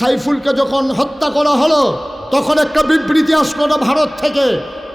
সাইফুলকে যখন হত্যা করা হলো, তখন একটা বিবৃতি আসলো না ভারত থেকে।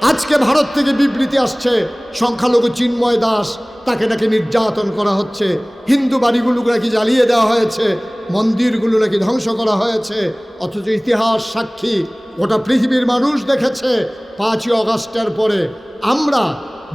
আজকে ভারত থেকে বিবৃতি আসছে, সংখ্যালঘু চিন্ময় দাস তাকে নাকি নির্যাতন করা হচ্ছে, হিন্দু বাড়িগুলো নাকি জ্বালিয়ে দেওয়া হয়েছে, মন্দিরগুলো নাকি ধ্বংস করা হয়েছে, অথচ ইতিহাস সাক্ষী, গোটা পৃথিবীর মানুষ দেখেছে পাঁচই অগাস্টের পরে। আমরা,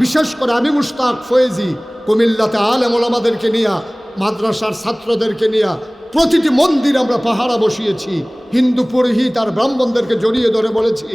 বিশেষ করে আমি মুশতাক ফয়েজি, কুমিল্লাতে আলেম ওলামাদেরকে নিয়ে, মাদ্রাসার ছাত্রদেরকে নিয়ে প্রতিটি মন্দির আমরা পাহারা বসিয়েছি। হিন্দু পুরোহিত আর ব্রাহ্মণদেরকে জড়িয়ে ধরে বলেছি,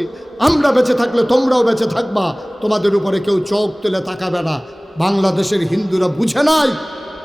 আমরা বেঁচে থাকলে তোমরাও বেঁচে থাকবা, তোমাদের উপরে কেউ চোখ তুলে তাকাবে না। বাংলাদেশের হিন্দুরা বুঝে নাই,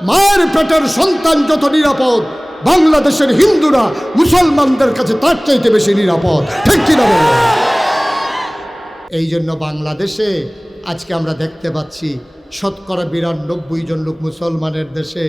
মায়ের পেটের সন্তান যত নিরাপদ, বাংলাদেশের হিন্দুরা মুসলমানদের কাছে তার চাইতে বেশি নিরাপদ। ঠিক কিনা বলো? এই জন্য বাংলাদেশে আজকে আমরা দেখতে পাচ্ছি শতকরা বিরানব্বই জন লোক মুসলমানের দেশে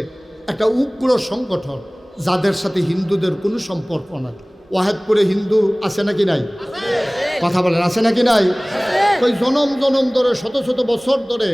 একটা উগ্র সংগঠন। যাদের সাথে হিন্দুদের কোনো সম্পর্ক নাই। ওয়াহেদপুরে হিন্দু আছে নাকি নাই? কথা বলেন, আছে নাকি নাই? ওই জনম জনম ধরে, শত শত বছর ধরে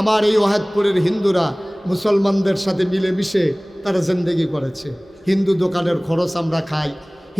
আমার এই ওয়াহেদপুরের হিন্দুরা মুসলমানদের সাথে মিলেমিশে তারা জিন্দেগি করেছে। হিন্দু দোকানের খরচ আমরা খাই,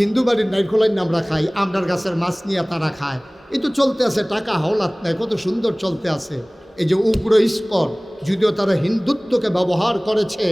হিন্দু বাড়ির নাইরকোলাইন আমরা খাই, আমরার গাছের মাছ নিয়ে তারা খায়। এই তো চলতে আছে, টাকা হাওলাত নেয় কত সুন্দর চলতে আছে। এই যে উগ্র ইস্কর, যদিও তারা হিন্দুত্বকে ব্যবহার করেছে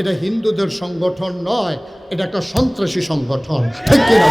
এটা হিন্দুদের সংগঠন নয়, এটা একটা সন্ত্রাসী সংগঠন। ঠিক কিনা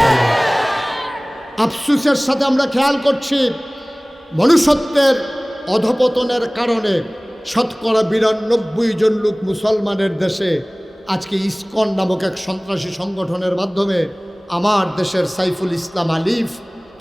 আফসুসের সাথে আমরা খেয়াল করছি, মনুষ্যত্বের অধপতনের কারণে শতকরা বিরানব্বই জন লোক মুসলমানের দেশে আজকে ইসকন নামক এক সন্ত্রাসী সংগঠনের মাধ্যমে আমার দেশের সাইফুল ইসলাম আলিফ,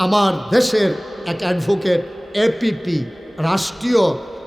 আমার দেশের এক অ্যাডভোকেট এপিপি রাষ্ট্রীয়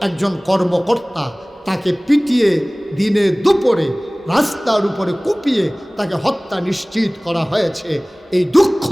একজন কর্মকর্তা তাকে পিটিয়ে, দিনে দুপুরে রাস্তার উপরে কুপিয়ে তাকে হত্যা নিশ্চিত করা হয়েছে। এই দুঃখ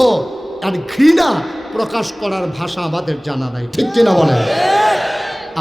আর ঘৃণা প্রকাশ করার ভাষা আমাদের জানা নাই। ঠিক কিনা বলেন?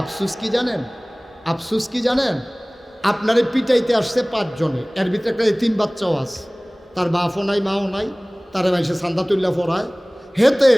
আফসুস কি জানেন? আফসুস কি জানেন? আপনারে পিটাইতে আসছে পাঁচজনে। এর ভিতরে একটা তিন বাচ্চাও আছে। তার বাপও নাই, মাও নাই। তারা মাইসে সান্দা তুল্লা পড়ায় হেতে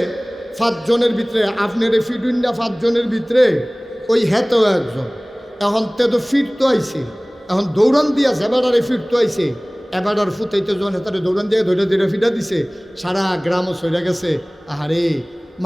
পাঁচজনের ভিতরে, আপনার ফিডুইন্ডা পাঁচজনের ভিতরে, ওই হেতেও একজন। এখন তে তো ফিট তো আইছে। এখন দৌড়ান দিয়াছে এবারে ফিট তো আইছে। এবারে ফুটাইতে জন হেতারে দৌড়ান দিয়ে ধরে ধরে ফিটা দিছে, সারা গ্রামও সইরা গেছে। আহারে,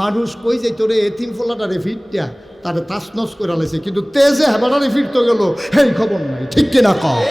মানুষ কই যাই তোরে এতিম ফোলাটারে ফিটটা তারে তাসনস করে লাইছে। কিন্তু তেজে হেবাটারে ফিরতে গেল এই খবর নাই, ঠিক কিনা কম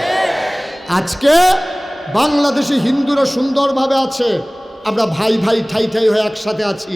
আজকে বাংলাদেশে হিন্দুরা সুন্দরভাবে আছে, আমরা ভাই ভাই ঠাই ঠাই হয়ে একসাথে আছি।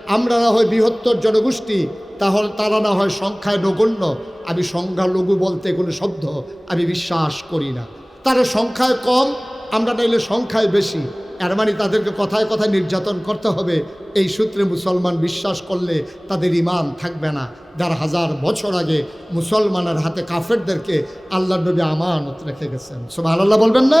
আমরা না হয় বৃহত্তর জনগোষ্ঠী, তাহলে তারা না হয় সংখ্যায় নগণ্য আমি সংখ্যালঘু বলতে কোনো শব্দ আমি বিশ্বাস করি না। তারা সংখ্যায় কম, আমরা নাইলে সংখ্যায় বেশি। এর মানে তাদেরকে কথায় কথায় নির্যাতন করতে হবে। এই সূত্রে মুসলমান বিশ্বাস করলে তাদের ইমান থাকবে না। যার হাজার বছর আগে মুসলমানের হাতে কাফেরদেরকে আল্লাহ নবী আমানত রেখে গেছেন। সব আল্লাহ বলবেন না?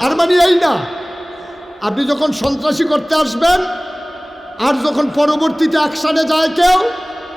আর মানে এই না। আপনি যখন সন্ত্রাসী করতে আসবেন, আর যখন পরবর্তীতে অ্যাকশানে যায় কেউ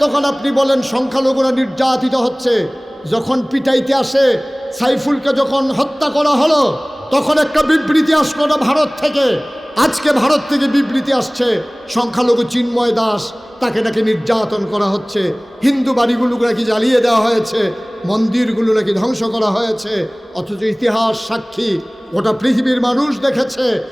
তখন আপনি বলেন, সংখ্যালঘুরা নির্যাতিত হচ্ছে। যখন পিটাইতে আসে, সাইফুলকে যখন হত্যা করা হলো, তখন একটা বিবৃতি আসলো না ভারত থেকে। আজকে ভারত থেকে বিবৃতি আসছে, সংখ্যালঘু চিন্ময় দাস, তাকে নাকি নির্যাতন করা হচ্ছে। হিন্দু বাড়িগুলো নাকি জ্বালিয়ে দেওয়া হয়েছে, মন্দিরগুলো নাকি ধ্বংস করা হয়েছে। অথচ ইতিহাস সাক্ষী, গোটা পৃথিবীর মানুষ দেখেছে,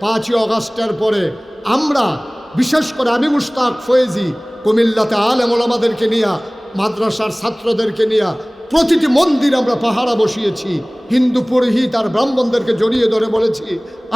পাঁচই অগাস্টের পরে। আমরা, বিশেষ করে আমি মুশতাক ফয়েজি কুমিল্লাতে আলেম ওলামাদেরকে নিয়ে, মাদ্রাসার ছাত্রদেরকে নিয়ে প্রতিটি মন্দির আমরা পাহারা বসিয়েছি। হিন্দু পুরোহিত আর ব্রাহ্মণদেরকে জড়িয়ে ধরে বলেছি,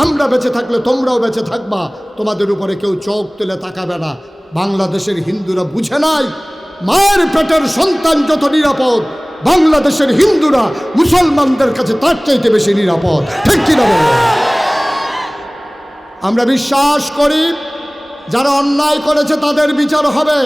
আমরা বেঁচে থাকলে তোমরাও বেঁচে থাকবা, তোমাদের উপরে কেউ চোখ তুলে তাকাবে না। বাংলাদেশের হিন্দুরা বুঝে নাই, মায়ের পেটের সন্তান যত নিরাপদ, বাংলাদেশের হিন্দুরা মুসলমানদের কাছে তার চাইতে বেশি নিরাপদ। ঠিক কিনা? আমরা বিশ্বাস করি যারা অন্যায় করেছে তাদের বিচার হবে।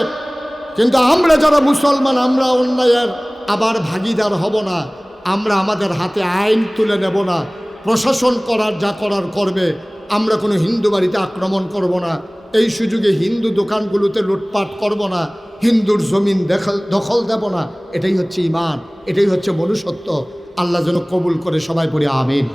কিন্তু আমরা যারা মুসলমান, আমরা অন্যায়ের আবার ভাগিদার হব না। আমরা আমাদের হাতে আইন তুলে নেব না। প্রশাসন করার, যা করার করবে, আমরা কোনো হিন্দু বাড়িতে আক্রমণ করব না। এই সুযোগে হিন্দু দোকানগুলোতে লুটপাট করব না। হিন্দুর জমিন দখল দেব না। এটাই হচ্ছে ইমান এটাই হচ্ছে মনুষ্যত্ব। আল্লাহ যেন কবুল করে সবাই পড়ে, আমিন।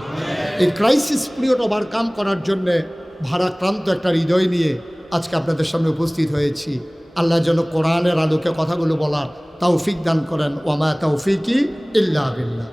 এই ক্রাইসিস পিরিয়ড ওভারকাম করার জন্যে ভারাক্রান্ত একটা হৃদয় নিয়ে আজকে আপনাদের সামনে উপস্থিত হয়েছি। আল্লাহ যেন কোরআনের আলোকে কথাগুলো বলার তৌফিক দান করেন। ওয়ামা তৌফিকি ইল্লা বিল্লাহ।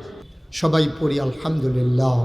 সবাই পড়ি আলহামদুলিল্লাহ।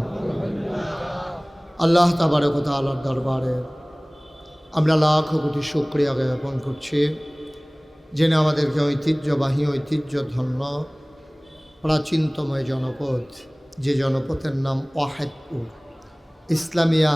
আল্লাহ তাবারকতা আল্লাহর দরবারে আমরা লাখ কোটি শুক্রিয়া জ্ঞাপন করছি। জেনে আমাদেরকে ঐতিহ্যবাহী ঐতিহ্য ধন্য প্রাচীনতময় জনপদ, যে জনপথের নাম ওয়াহেদপুর, ইসলামিয়া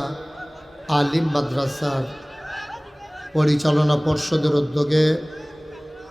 আলিম মাদ্রাসার পরিচালনা পর্ষদের উদ্যোগে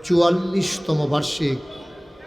চুয়াল্লিশতম বার্ষিক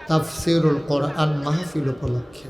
তাফসিরুল কোরআন মাহফিল উপলক্ষে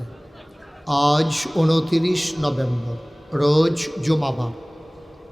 আজ উনতিরিশ নভেম্বর, রোজ জুমাবার।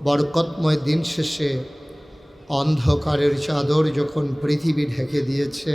বরকতময় দিন শেষে অন্ধকারের চাদর যখন পৃথিবী ঢেকে দিয়েছে,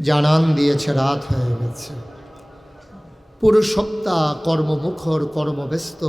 জানান দিয়েছে, রাত হয়ে গেছে। পুরো সপ্তাহ কর্মমুখর, কর্মব্যস্ত,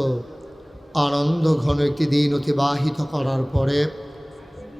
আনন্দ ঘন একটি দিন অতিবাহিত করার পরে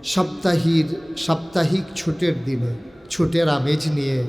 সাপ্তাহিক সাপ্তাহিক ছুটের দিনে ছুটের আমেজ নিয়ে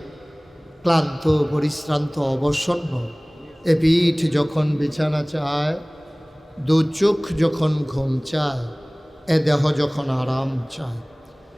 ক্লান্ত, পরিশ্রান্ত, অবসন্ন। এ পিঠ যখন বিছানা চায়, দু চোখ যখন ঘুম চায়, এ দেহ যখন আরাম চায়।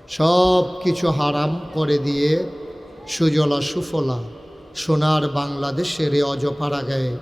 সব কিছু হারাম করে দিয়ে সুজলা সুফলা সোনার বাংলাদেশের অজপাড়া গায়ে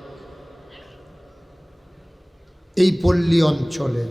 এই পল্লী অঞ্চলে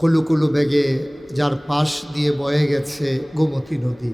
কুলুকুলু বেগে যার পাশ দিয়ে বয়ে গেছে গোমতী নদী।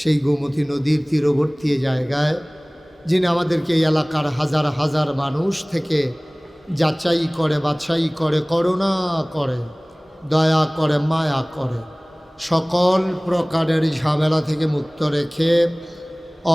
সেই গোমতী নদীর তীরবর্তী জায়গায়, যিনি আমাদেরকে এই এলাকার হাজার হাজার মানুষ থেকে যাচাই করে, বাছাই করে, করুণা করে, দয়া করে, মায়া করে, সকল প্রকারের ঝামেলা থেকে মুক্ত রেখে,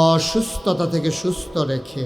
অসুস্থতা থেকে সুস্থ রেখে,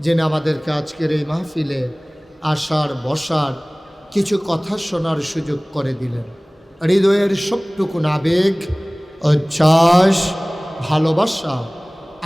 যিনি আমাদেরকে আজকের এই মাহফিলে আসার, বসার কিছু কথা শোনার সুযোগ করে দিলেন। হৃদয়ের সবটুকুন আবেগ উচ্ছ্বাস ভালোবাসা,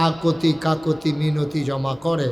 আকতি কাকতি মিনতি জমা করে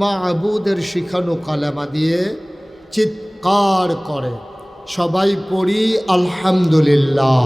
মা আবুদের শিখানো কালেমা দিয়ে চিৎকার করে, সবাই পড়ি আলহামদুলিল্লাহ।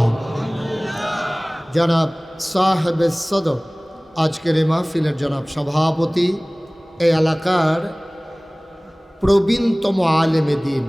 জনাব সাহেবের সদর আজকের এই মাহফিলের জনাব সভাপতি, এই এলাকার প্রবীণতম আলেমে দিন।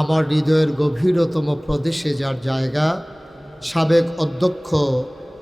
আমার হৃদয়ের গভীরতম প্রদেশে যার জায়গা সাবেক অধ্যক্ষ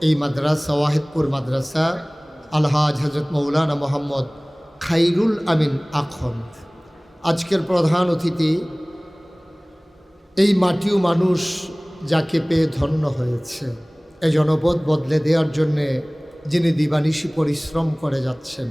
এই মাদ্রাসা, ওয়াহিদপুর মাদ্রাসা, আলহাজ হজরত মৌলানা মোহাম্মদ খাইরুল আমিন আখন্দ আজকের প্রধান অতিথি, এই মাটিও মানুষ যাকে পেয়ে ধন্য হয়েছে। এই জনপদ বদলে দেওয়ার জন্যে যিনি দিবানিশি পরিশ্রম করে যাচ্ছেন,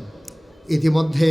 ইতিমধ্যে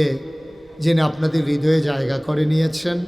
যিনি আপনাদের হৃদয়ে জায়গা করে নিয়েছেন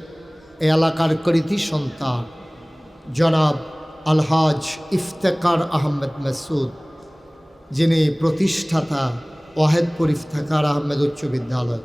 এলাকার কৃতি সন্তান, জনাব আলহাজ ইফতেকার আহমেদ মাসুদ যিনি প্রতিষ্ঠাতা ওয়াহেদপুর ইফতেকার আহমেদ উচ্চ বিদ্যালয়।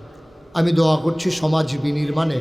আমি দোয়া করছি সমাজ বিনির্মাণে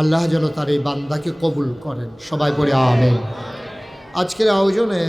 আল্লাহ যেন তার এই বান্দাকে কবুল করেন। সবাই পড়ে আমেন। আজকের আয়োজনে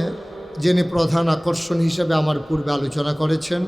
যিনি প্রধান আকর্ষণ হিসেবে আমার পূর্বে আলোচনা করেছেন,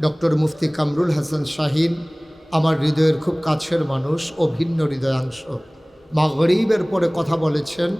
ডক্টর মুফতি কামরুল হাসান শাহিন, আমার হৃদয়ের খুব কাছের মানুষ ও ভিন্ন হৃদয়াংশ। মাগরিবের পরে কথা বলেছেন,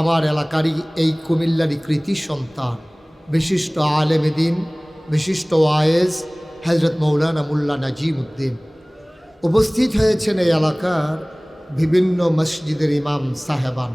আমার এলাকারই এই কুমিল্লারই কৃতি সন্তান। বিশিষ্ট আলেমেদিন বিশিষ্ট ওয়ায়েজ হজরত মৌলানা মুল্লা নাজিম উদ্দিন উপস্থিত হয়েছেন এই এলাকার বিভিন্ন মসজিদের ইমাম সাহেবান।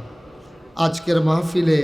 আজকের মাহফিলে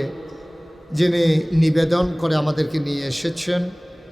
যিনি নিবেদন করে আমাদেরকে নিয়ে এসেছেন,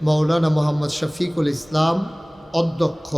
মৌলানা মোহাম্মদ শফিকুল ইসলাম, অধ্যক্ষ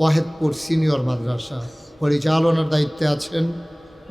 ওয়াহেদপুর সিনিয়র মাদ্রাসা। পরিচালনার দায়িত্বে আছেন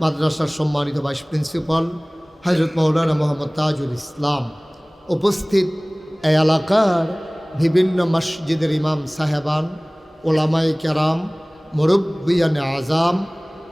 মাদ্রাসার সম্মানিত ভাইস প্রিন্সিপাল হজরত মৌলানা মোহাম্মদ তাজুল ইসলাম। উপস্থিত এই এলাকার বিভিন্ন মসজিদের ইমাম সাহেবান ওলামাই কেরাম, মুরব্বিয়ান আজাম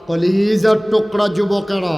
কলিজার টুকরা যুবকেরা,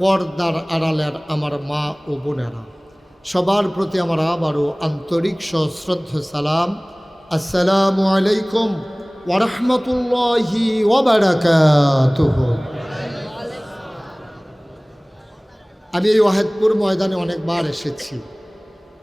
পর্দার আড়ালের আমার মা ও বোনেরা, সবার প্রতি আমার আবারও আন্তরিক সশ্রদ্ধ সালাম। আসসালামু আলাইকুম। ওরহমতুল্লাহি ওবারাকাতুহ আমি এই ওয়াহেদপুর ময়দানে অনেকবার এসেছি।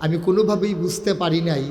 আমি কোনোভাবেই বুঝতে পারি নাই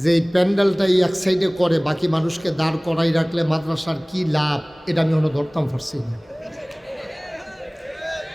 যে এই প্যান্ডেলটা এই এক সাইডে করে, বাকি মানুষকে দাঁড় করাই রাখলে মাদ্রাসার কি লাভ, এটা আমি অন্য ধরতাম পারছি না।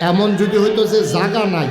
এমন যদি হইতো যে জায়গা নাই,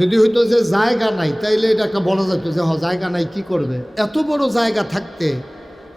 যদি হইতো যে জায়গা নাই, তাইলে এটা একটা বলা যেত যে হ, জায়গা নাই, কি করবে? এত বড় জায়গা থাকতে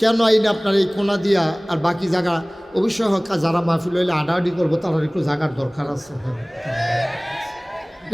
কেন আইনে আপনার এই কোনা দিয়া আর বাকি জায়গা? অবশ্যই হোক যারা মাহফিল হইলে আডাআডি করব তার একটু জায়গার দরকার আছে।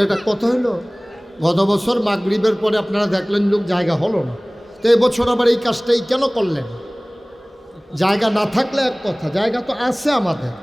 এটা কথা হইল, গত বছর মাগরিবের পরে আপনারা দেখলেন লোক জায়গা হলো না। তো এবছর আবার এই কাজটাই কেন করলেন? জায়গা না থাকলে এক কথা, জায়গা তো আছে আমাদের।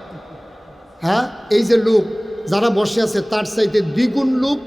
হ্যাঁ এই যে লোক যারা বসে আছে, তার সাইতে দ্বিগুণ লোক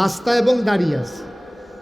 রাস্তা এবং দাঁড়িয়ে আছে।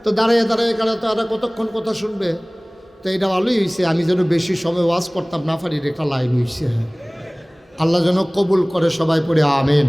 তো দাঁড়িয়ে দাঁড়িয়ে কারা তো এরা কতক্ষণ কথা শুনবে? তো এটা ভালোই হয়েছে আমি যেন বেশি সময় ওয়াজ করতাম না পারি একটা লাইন হয়েছে হ্যাঁ। আল্লাহ যেন কবুল করে সবাই পড়ে, আমেন।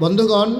বন্ধুগণ,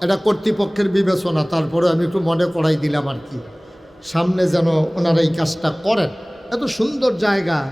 এটা কর্তৃপক্ষের বিবেচনা, তারপরে আমি একটু মনে করাই দিলাম আর কি। সামনে যেন ওনারা এই কাজটা করেন। এত সুন্দর জায়গা,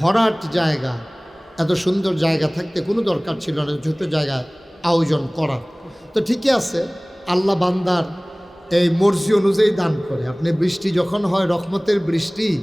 ভরাট জায়গা, এত সুন্দর জায়গা থাকতে কোনো দরকার ছিল না, ছোটো জায়গায় আয়োজন করা। তো ঠিকই আছে, আল্লাহ বান্দার এই মর্জি অনুযায়ী দান করে। আপনি বৃষ্টি যখন হয়, রহমতের বৃষ্টি,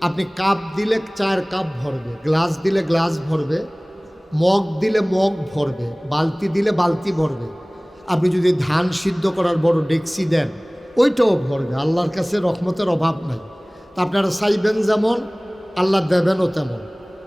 আপনি কাপ দিলে চার কাপ ভরবে, গ্লাস দিলে গ্লাস ভরবে, মগ দিলে মগ ভরবে, বালতি দিলে বালতি ভরবে। আপনি যদি ধান সিদ্ধ করার বড় ডেকসি দেন, ওইটাও ভরবে, আল্লাহর কাছে রহমতের অভাব নাই। তা আপনারা চাইবেন যেমন, আল্লাহ দেবেনও তেমন।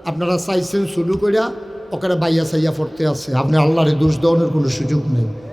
আপনারা চাইছেন শুরু করিয়া ওখানে বাইয়া সাইয়া পড়তে আছে। আপনি আল্লাহরে দোষ দেওয়ানোর কোনো সুযোগ নেই।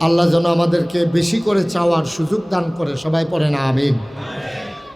আল্লাহ যেন আমাদেরকে বেশি করে চাওয়ার সুযোগ দান করে। সবাই পড়েন আমিন।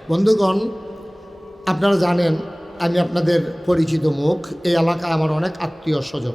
বন্ধুগণ, আপনারা জানেন, আমি আপনাদের পরিচিত মুখ। এই এলাকায় আমার অনেক আত্মীয় স্বজন।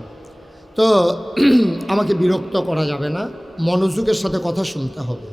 তো আমাকে বিরক্ত করা যাবে না। মনোযোগের সাথে কথা শুনতে হবে।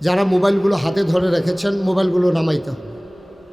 যারা মোবাইলগুলো হাতে ধরে রেখেছেন, মোবাইলগুলো নামাইতে হবে।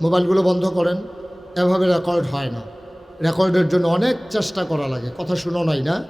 মোবাইলগুলো বন্ধ করেন। এভাবে রেকর্ড হয় না। রেকর্ডের জন্য অনেক চেষ্টা করা লাগে। কথা শুনো নাই না?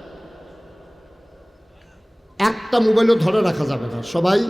একটা মোবাইলও ধরে রাখা যাবে না। সবাই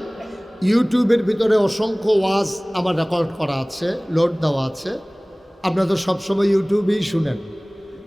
ইউটিউবের ভিতরে অসংখ্য ওয়াজ আমার রেকর্ড করা আছে লোড দেওয়া আছে। আপনারা তো সবসময় ইউটিউবেই শুনেন।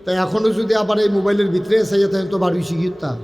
তাই এখনও যদি আবার এই মোবাইলের ভিতরে এসে যেতেন তো বাড়ি শিখিতাম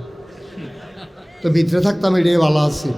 তো। ভিতরে থাকতাম, এটাই ভালো আছি।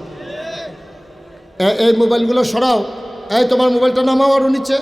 এই মোবাইলগুলো সরাও। এই, তোমার মোবাইলটা নামাও আরও নিচে।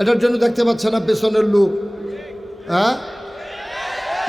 এটার জন্য দেখতে পাচ্ছে না, পেছনের লোক হ্যাঁ?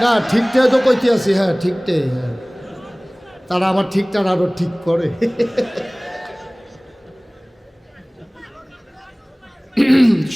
না, ঠিকটাই তো কইতে আছি। হ্যাঁ ঠিকটাই হ্যাঁ। তারা আমার ঠিকটা আরও ঠিক করে।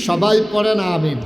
সবাই পড়েন আমিন।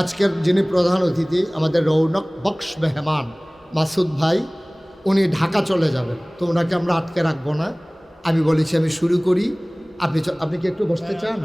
আজকের যিনি প্রধান অতিথি আমাদের রৌনক বক্স মেহমান মাসুদ ভাই উনি ঢাকা চলে যাবেন। তো ওনাকে আমরা আটকে রাখব না। আমি বলেছি আমি শুরু করি। আপনি আপনি কি একটু বসতে চান?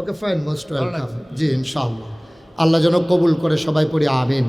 ওকে ফাইন মোস্ট ওয়েলকাম জি ইনশাআল্লাহ। আল্লাহ যেন কবুল করে সবাই পড়ি আমিন।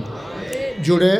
জুড়ে?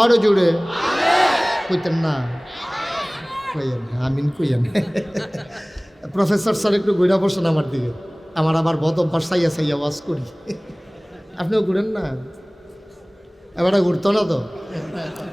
আরও জুড়ে? কইতেন না। কইয়েন, আমিন কইয়েন। প্রফেসর স্যার একটু ঘুরে বসেন আমার দিকে। আমার আবার বদ অভ্যাস সাইয়া সাইয়া ওয়াজ করি। আপনিও ঘুরেন না? এবারে ঘুরতো না তো?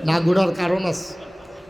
না ঘুরার কারণ আছে।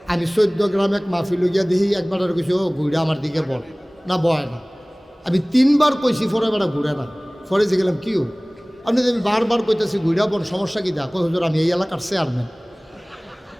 আমি চোদ্দ গ্রাম এক মাহফিল গিয়া দেখি একবার আর কিছু ঘুরে আমার দিকে বল। না, বয় না। আমি তিনবার কইছি, ফরে এবার ঘুরে না। যে গেলাম কিও আপনি আমি বারবার কইতেছি, ঘুরে বল, সমস্যা কি? দেখো হুজুর, আমি এই এলাকার চেয়ারম্যান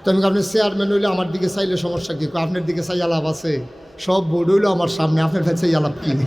তো আমি আপনি চেয়ারম্যান হইলে আমার দিকে চাইলে সমস্যা কি? আপনার দিকে চাই আলাপ আছে। সব বোর্ড হইল আমার সামনে, আপনার এই আলাপ কি?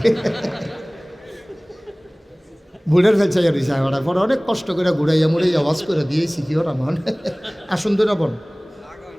বুড়ের ফেলছে আর ওরা। পরে অনেক কষ্ট করে ঘুরাইয়া মুড়াই আওয়াজ করে দিয়েছি, কি ওরা মন? আসন ধরে বন।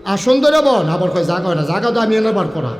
আসন ধরে বন। আবার কয়, জাগা হয় না, জাগা তো আমি এনে বার করা।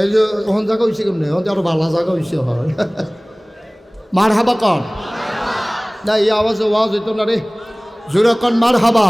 এই যে ওখান জায়গা হয়েছে কেমনি? ওখান আরও ভালো জায়গা হয়েছে হয় মার হাবা কন। না, এই আওয়াজ আওয়াজ হইতো না রে। জোরে কন মার হাবা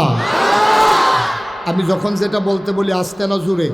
আমি যখন যেটা বলতে বলি আসতে না জুড়ে?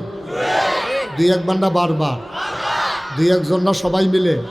দুই এক বান্ডা বারবার। দুই একজন না সবাই মিলে।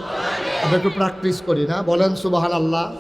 আমরা একটু প্র্যাকটিস করি, না? বলেন সুবাহান আল্লাহ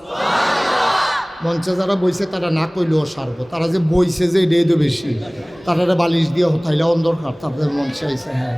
মঞ্চে যারা বইছে, তারা না কইলেও সারব। তারা যে বইছে যে এটাই তো বেশি। তারা বালিশ দিয়ে হতাইলে অন্ধকার, তাদের মঞ্চে আইসে হ্যাঁ।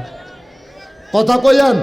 কথা কইয়েন?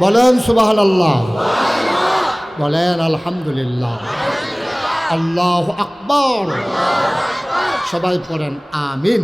বলেন সুবাহান আল্লাহ বলেন, আলহামদুলিল্লাহ। আল্লাহ আকবর। সবাই পড়েন আমিন।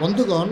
বন্ধুগণ,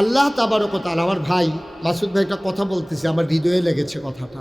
আল্লাহ তাবারকতাল আমার ভাই মাসুদ ভাই একটা কথা বলতেছি, আমার হৃদয়ে লেগেছে কথাটা।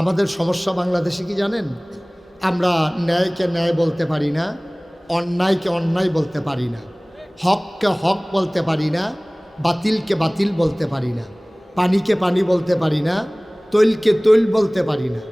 আমাদের সমস্যা বাংলাদেশে কি জানেন? আমরা ন্যায়কে ন্যায় বলতে পারি না, অন্যায়কে অন্যায় বলতে পারি না, হককে হক বলতে পারি না, বাতিলকে বাতিল বলতে পারি না, পানিকে পানি বলতে পারি না, তৈলকে তৈল বলতে পারি না,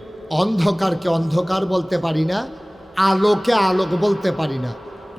অন্ধকারকে অন্ধকার বলতে পারি না, আলোকে আলোক বলতে পারি না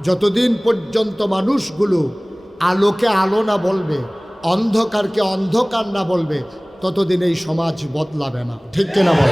যতদিন পর্যন্ত মানুষগুলো আলোকে আলো না বলবে, অন্ধকারকে অন্ধকার না বলবে, ততদিন এই সমাজ বদলাবে না। ঠিক কিনা বলে?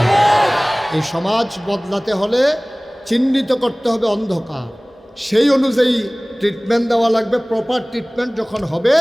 এই সমাজ বদলাতে হলে চিহ্নিত করতে হবে অন্ধকার। সেই অনুযায়ী ট্রিটমেন্ট দেওয়া লাগবে। প্রপার ট্রিটমেন্ট যখন হবে,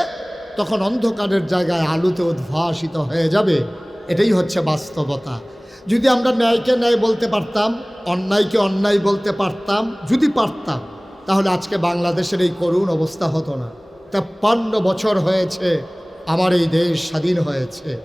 তখন অন্ধকারের জায়গায় আলোতে উদ্ভাসিত হয়ে যাবে। এটাই হচ্ছে বাস্তবতা। যদি আমরা ন্যায়কে ন্যায় বলতে পারতাম, অন্যায়কে অন্যায় বলতে পারতাম, যদি পারতাম তাহলে আজকে বাংলাদেশের এই করুণ অবস্থা হতো না। তেপ্পান্ন বছর হয়েছে, আমার এই দেশ স্বাধীন হয়েছে।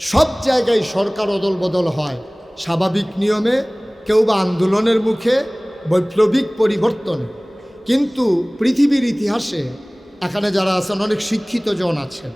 সব জায়গায় সরকার অদল বদল হয়। স্বাভাবিক নিয়মে, কেউ বা আন্দোলনের মুখে, বৈপ্লবিক পরিবর্তনে। কিন্তু পৃথিবীর ইতিহাসে, এখানে যারা আছেন, অনেক শিক্ষিত জন আছেন।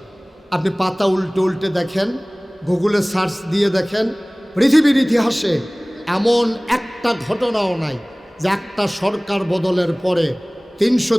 আপনি পাতা উল্টে উল্টে দেখেন, গুগলে সার্চ দিয়ে দেখেন, পৃথিবীর ইতিহাসে এমন একটা ঘটনাও নাই। যে একটা সরকার বদলের পরে তিনশো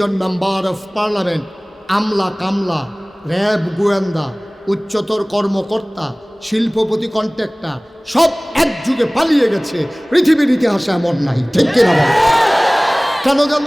জন মেম্বার অফ পার্লামেন্ট, আমলা কামলা, র্যাব গোয়েন্দা, উচ্চতর কর্মকর্তা, শিল্পপতি কন্ট্রাক্টর, সব এক যুগে পালিয়ে গেছে। পৃথিবীর ইতিহাসে এমন নাই, ঠিক কিনা কেন গেল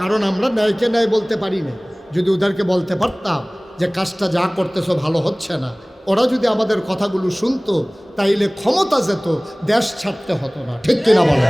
কারণ আমরা ন্যায়কে ন্যায় বলতে পারি না যদি ওদেরকে বলতে পারতাম যে কাজটা যা করতেছো ভালো হচ্ছে না, ওরা যদি আমাদের কথাগুলো শুনতো, তাইলে ক্ষমতা যেত, দেশ ছাড়তে হতো না, ঠিক কিনা বলে?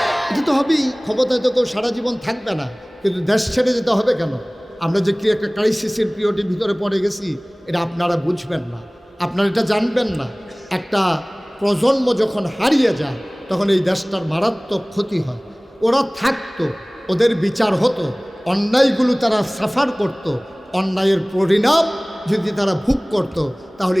এটা তো হবেই, ক্ষমতায় তো কেউ সারা জীবন থাকবে না। কিন্তু দেশ ছেড়ে যেতে হবে কেন? আমরা যে কি একটা ক্রাইসিসের পিরিয়ডের ভিতরে পড়ে গেছি, এটা আপনারা বুঝবেন না। আপনারা এটা জানবেন না। একটা প্রজন্ম যখন হারিয়ে যায়, তখন এই দেশটার মারাত্মক ক্ষতি হয়। ওরা থাকতো, ওদের বিচার হতো, অন্যায়গুলো তারা সাফার করত, অন্যায়ের পরিণাম যদি তারা ভোগ করত, তাহলে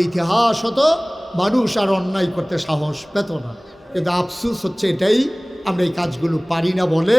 ইতিহাস হতো, মানুষ আর অন্যায় করতে সাহস পেত না। কিন্তু আফসুস হচ্ছে এটাই আমরা এই কাজগুলো পারি না বলে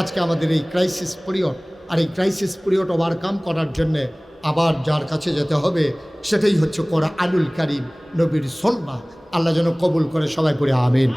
আজকে আমাদের এই ক্রাইসিস পিরিয়ড আর এই ক্রাইসিস পিরিয়ড ওভারকাম করার জন্যে আবার যার কাছে যেতে হবে সেটাই হচ্ছে কোরা আলুল কারিম নবীর সন্না আল্লাহ যেন কবুল করে সবাই পড়ে আমিন।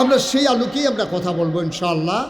আমরা সেই আলোকেই আমরা কথা বলব ইনশাআল্লাহ।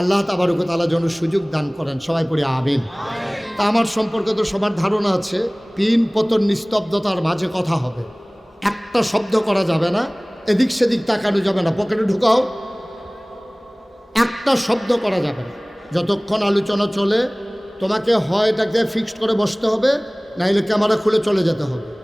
আল্লাহ তাবারুক তালা যেন সুযোগ দান করেন সবাই পড়ে আমিন। তা আমার সম্পর্কে তো সবার ধারণা আছে পিন পতন নিস্তব্ধতার মাঝে কথা হবে। একটা শব্দ করা যাবে না এদিক সেদিক তাকানো যাবে না পকেটে ঢুকাও একটা শব্দ করা যাবে না। যতক্ষণ আলোচনা চলে, তোমাকে হয় এটাকে ফিক্সড করে বসতে হবে, নাইলে ক্যামেরা খুলে চলে যেতে হবে।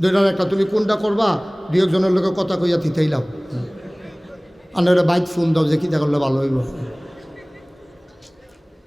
দুইটার একটা, তুমি কোনটা করবা? দুই একজনের লোকে কথা কইয়া থিতেই লাভ। আর বাইক ফোন দাও, যে কি করলে ভালো হইব।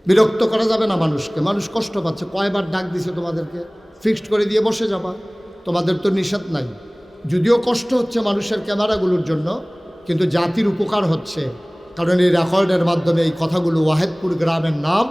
বিরক্ত করা যাবে না মানুষকে। মানুষ কষ্ট পাচ্ছে। কয়বার ডাক দিছে তোমাদেরকে? ফিক্সড করে দিয়ে বসে যাবা। তোমাদের তো নিষেধ নাই। যদিও কষ্ট হচ্ছে মানুষের ক্যামেরাগুলোর জন্য কিন্তু জাতির উপকার হচ্ছে। কারণ এই রেকর্ডের মাধ্যমে এই কথাগুলো ওয়াহেদপুর গ্রামের নাম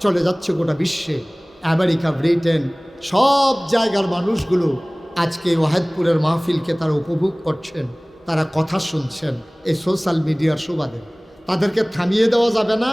চলে যাচ্ছে গোটা বিশ্বে। আমেরিকা, ব্রিটেন, সব জায়গার মানুষগুলো আজকে ওয়াহেদপুরের মাহফিলকে তারা উপভোগ করছেন, তারা কথা শুনছেন এই সোশ্যাল মিডিয়ার সুবাদে। তাদেরকে থামিয়ে দেওয়া যাবে না,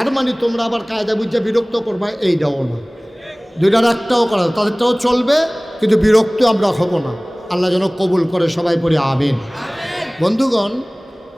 এর মানে তোমরা আবার কায়দা বুঝে বিরক্ত করবা, এইটাও না। দুইটার একটাও করা, তাদেরটাও চলবে, কিন্তু বিরক্ত আমরা হব না। আল্লাহ যেন কবুল করে সবাই পড়ে, আমিন। বন্ধুগণ,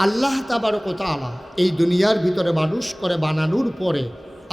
আল্লাহ তাবারকতালা এই দুনিয়ার ভিতরে মানুষ করে বানানোর পরে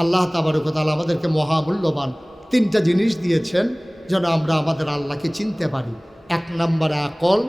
আল্লাহ তাবারকতালা আমাদেরকে মহামূল্যবান তিনটা জিনিস দিয়েছেন যেন আমরা আমাদের আল্লাহকে চিনতে পারি। এক নম্বরে আকল,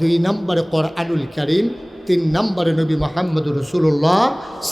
দুই নম্বরে কর আনুল করিম, তিন নম্বরে নবী মোহাম্মদ রসুল্লাহ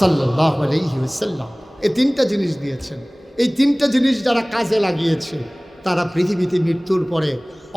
সাল্লাহ আলহিসাল্লাম এই তিনটা জিনিস দিয়েছেন। এই তিনটা জিনিস যারা কাজে লাগিয়েছে, তারা পৃথিবীতে মৃত্যুর পরে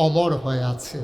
অমর হয়ে আছে।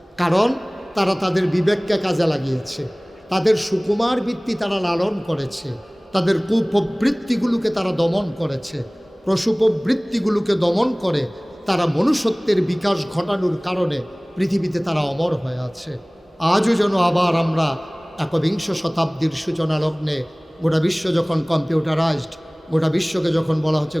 কারণ তারা তাদের বিবেককে কাজে লাগিয়েছে। তাদের সুকুমার বৃত্তি তারা লালন করেছে। তাদের কুপ্রবৃত্তিগুলোকে তারা দমন করেছে। প্রসূপবৃত্তিগুলোকে দমন করে তারা মনুষ্যত্বের বিকাশ ঘটানোর কারণে পৃথিবীতে তারা অমর হয়ে আছে। আজও যেন আবার আমরা একবিংশ শতাব্দীর সূচনা লগ্নে গোটা বিশ্ব যখন কম্পিউটারাইজড, গোটা বিশ্বকে যখন বলা হচ্ছে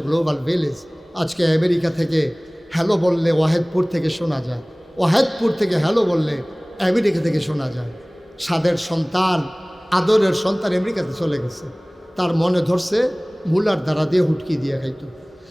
গ্লোবাল ভিলেজ, আজকে আমেরিকা থেকে হ্যালো বললে ওয়াহেদপুর থেকে শোনা যায়। ওয়াহেদপুর থেকে হ্যালো বললে আমেরিকা থেকে শোনা যায় সাদের সন্তান, আদরের সন্তান আমেরিকাতে চলে গেছে। তার মনে ধরছে, মুলার দ্বারা দিয়ে হুটকি দিয়ে খাইতো।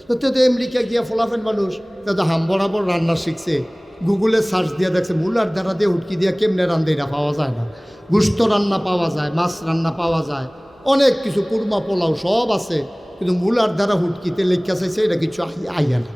তো তো আমেরিকা গিয়া ফলাফেন মানুষ, তা তো হাম বরাবর রান্না শিখছে। গুগলে সার্চ দিয়ে দেখছে, মুলার দ্বারা দিয়ে হুটকি দিয়ে কেমনে এটা পাওয়া যায় না। গুস্ত রান্না পাওয়া যায়, মাছ রান্না পাওয়া যায়, অনেক কিছু, কুরমা, পোলাও সব আছে। কিন্তু মূলার দ্বারা হুটকিতে লেখা চাইছে, এটা কিছু আইয়া না।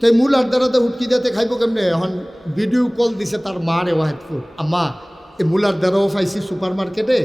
তাই মূলার দ্বারাতে হুটকি দিতে খাইব কেমনে? এখন ভিডিও কল দিছে তার মারে ওয়াহেদপুর। আম্মা, এই মূলার দ্বারাও পাইছি সুপার মার্কেটে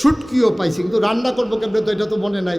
শুটকিও পাইছি, কিন্তু রান্না করব কেমনে তো এটা তো মনে নাই।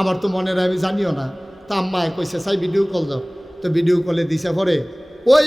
আমার তো মনে নাই, আমি জানিও না। তা আম্মায় কইছে, চাই ভিডিও কল দাও। তো ভিডিও কলে দিছে পরে, ওই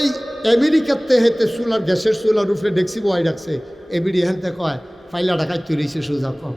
আমেরিকাতে হেতে চুলার, গ্যাসের চুলার উপরে ডেক্সি বয় রাখছে। এবিডি হেনতে কয় ফাইলা ঢাকায় তৈরিছে সুজা কম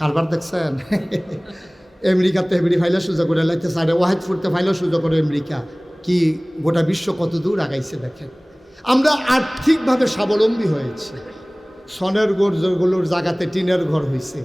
কারবার দেখছেন? আমেরিকাতে এমনি ফাইলা সুযোগ করে লাগছে সাইডে ওয়াহেদ ফুটতে ফাইলা সুযোগ করে আমেরিকা। কি গোটা বিশ্ব কত দূর আগাইছে দেখেন। আমরা আর্থিকভাবে স্বাবলম্বী হয়েছি। সনের ঘরগুলোর জায়গাতে টিনের ঘর হয়েছে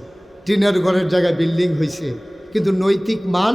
টিনের ঘরের জায়গায় বিল্ডিং হয়েছে কিন্তু নৈতিক মান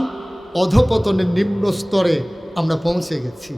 অধপতনের নিম্ন স্তরে আমরা পৌঁছে গেছি।